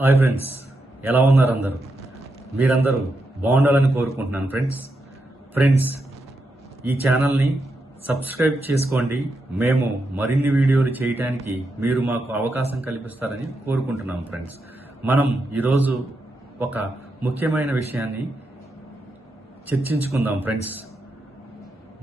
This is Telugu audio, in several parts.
హాయ్ ఫ్రెండ్స్ ఎలా ఉన్నారు అందరూ? మీరందరూ బాగుండాలని కోరుకుంటున్నాను ఫ్రెండ్స్. ఫ్రెండ్స్ ఈ ఛానల్ని సబ్స్క్రైబ్ చేసుకోండి. మేము మరిన్ని వీడియోలు చేయడానికి మీరు మాకు అవకాశం కల్పిస్తారని కోరుకుంటున్నాం ఫ్రెండ్స్. మనం ఈరోజు ఒక ముఖ్యమైన విషయాన్ని చర్చించుకుందాం ఫ్రెండ్స్.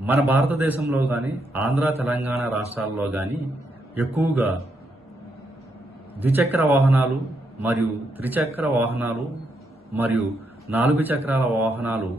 మన భారతదేశంలో కానీ ఆంధ్ర తెలంగాణ రాష్ట్రాల్లో కానీ ఎక్కువగా ద్విచక్ర వాహనాలు మరియు త్రిచక్ర వాహనాలు మరియు నాలుగు చక్రాల వాహనాలు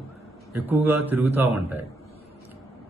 ఎక్కువగా తిరుగుతూ ఉంటాయి.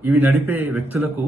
ఇవి నడిపే వ్యక్తులకు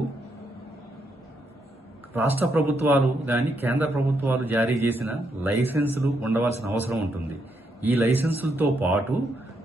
రాష్ట్ర ప్రభుత్వాలు కానీ కేంద్ర ప్రభుత్వాలు జారీ చేసిన లైసెన్సులు ఉండవలసిన అవసరం ఉంటుంది. ఈ లైసెన్సులతో పాటు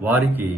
వారికి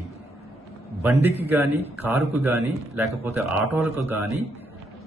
బండికి కానీ కారుకు కానీ లేకపోతే ఆటోలకు కానీ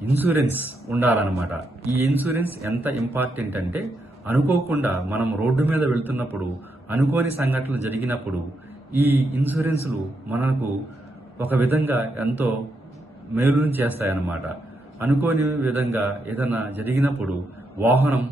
ఇన్సూరెన్స్ ఉండాలన్నమాట. ఈ ఇన్సూరెన్స్ ఎంత ఇంపార్టెంట్ అంటే అనుకోకుండా మనం రోడ్డు మీద వెళ్తున్నప్పుడు అనుకోని సంఘటనలు జరిగినప్పుడు ఈ ఇన్సూరెన్స్లు మనకు ఒక విధంగా ఎంతో మేలును చేస్తాయన్నమాట. అనుకోని విధంగా ఏదైనా జరిగినప్పుడు వాహనం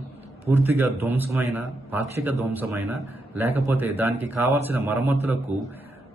పూర్తిగా ధ్వంసమైన పాక్షిక ధ్వంసమైన లేకపోతే దానికి కావాల్సిన మరమ్మతులకు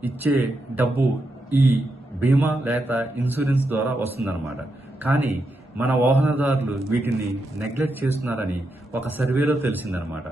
ఇచ్చే డబ్బు ఈ బీమా లేక ఇన్సూరెన్స్ ద్వారా వస్తుందన్నమాట. కానీ మన వాహనదారులు వీటిని నెగ్లెక్ట్ చేస్తున్నారని ఒక సర్వేలో తెలిసిందనమాట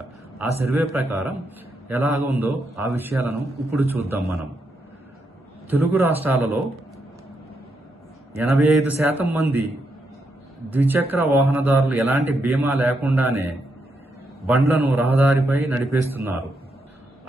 ఆ సర్వే ప్రకారం ఎలాగ ఉందో ఆ విషయాలను ఇప్పుడు చూద్దాం మనం. తెలుగు రాష్ట్రాలలో ఎనభై ఐదు శాతం మంది ద్విచక్ర వాహనదారులు ఎలాంటి బీమా లేకుండానే బండ్లను రహదారిపై నడిపేస్తున్నారు.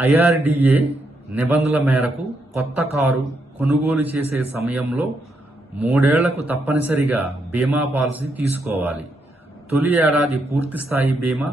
ఐఆర్డీఏ నిబంధనల మేరకు కొత్త కారు కొనుగోలు చేసే సమయంలో మూడేళ్ళకు తప్పనిసరిగా బీమా పాలసీ తీసుకోవాలి. తొలి ఏడాది పూర్తి స్థాయి బీమా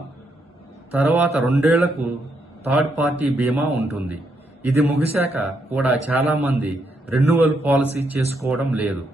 తర్వాత రెండేళ్ళకు థర్డ్ పార్టీ బీమా ఉంటుంది. ఇది ముగిశాక కూడా చాలామంది రెన్యువల్ పాలసీ చేసుకోవడం లేదు.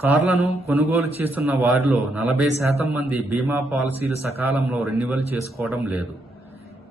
కార్లను కొనుగోలు చేస్తున్న వారిలో నలభై శాతం మంది బీమా పాలసీలు సకాలంలో రెన్యువల్ చేసుకోవడం లేదు.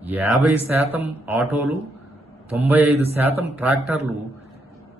యాభై శాతం ఆటోలు తొంభై ఐదు శాతం ట్రాక్టర్లు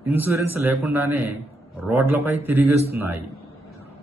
ఇన్సూరెన్స్ లేకుండానే రోడ్లపై తిరిగేస్తున్నాయి.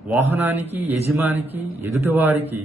వాహనానికి యజమానికి ఎదుటివారికి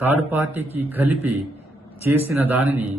థర్డ్ పార్టీకి కలిపి చేసిన దానిని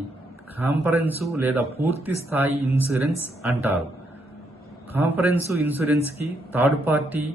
కాంపరెన్సు లేదా పూర్తి స్థాయి ఇన్సూరెన్స్ అంటారు. కాంపరెన్సు ఇన్సూరెన్స్కి థర్డ్ పార్టీ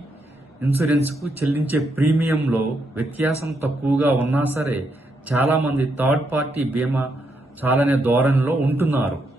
ఇన్సూరెన్స్కు చెల్లించే ప్రీమియంలో వ్యత్యాసం తక్కువగా ఉన్నా సరే చాలామంది థర్డ్ పార్టీ బీమా చాలనే ధోరణిలో ఉంటున్నారు.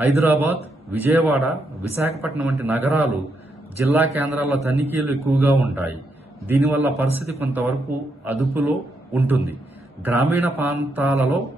హైదరాబాద్ విజయవాడ విశాఖపట్నం వంటి నగరాలు జిల్లా కేంద్రాల్లో తనిఖీలు ఎక్కువగా ఉంటాయి. దీనివల్ల పరిస్థితి కొంతవరకు అదుపులో ఉంటుంది. గ్రామీణ ప్రాంతాలలో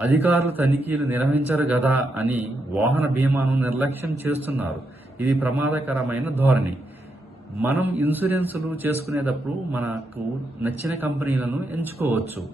అధికారులు తనిఖీలు నిర్వహించరు కదా అని వాహన బీమాను నిర్లక్ష్యం చేస్తున్నారు. ఇది ప్రమాదకరమైన ధోరణి. మనం ఇన్సూరెన్సులు చేసుకునేటప్పుడు మనకు నచ్చిన కంపెనీలను ఎంచుకోవచ్చు.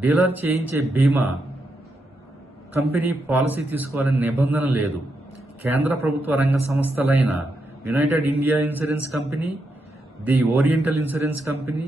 డీలర్ చేయించే బీమా కంపెనీ పాలసీ తీసుకోవాలని నిబంధన లేదు. కేంద్ర ప్రభుత్వ రంగ సంస్థలైన united India insurance company the oriental insurance company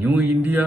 new India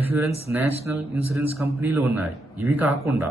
assurance national insurance కంపెనీలు ఉన్నాయి. ఇవి కాకుండా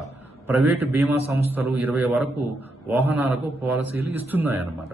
ప్రైవేటు బీమా సంస్థలు ఇరవై వరకు వాహనాలకు పాలసీలు ఇస్తున్నాయన్నమాట.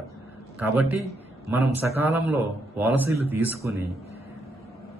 కాబట్టి మనం సకాలంలో పాలసీలు తీసుకుని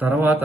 తర్వాత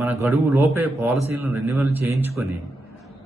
మన గడువు లోపే పాలసీలను రెన్యువల్ చేయించుకొని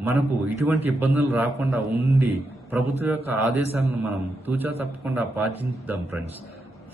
మనకు ఇటువంటి ఇబ్బందులు రాకుండా ఉండి ప్రభుత్వం యొక్క ఆదేశాలను మనం తూచా తప్పకుండా పాటిద్దాం ఫ్రెండ్స్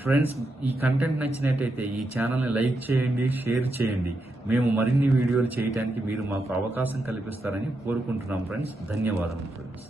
ఫ్రెండ్స్ ఈ కంటెంట్ నచ్చినట్టయితే ఈ ఛానల్ని లైక్ చేయండి షేర్ చేయండి. మేము మరిన్ని వీడియోలు చేయడానికి మీరు మాకు అవకాశం కల్పిస్తారని కోరుకుంటున్నాం ఫ్రెండ్స్ ధన్యవాదాలు ఫ్రెండ్స్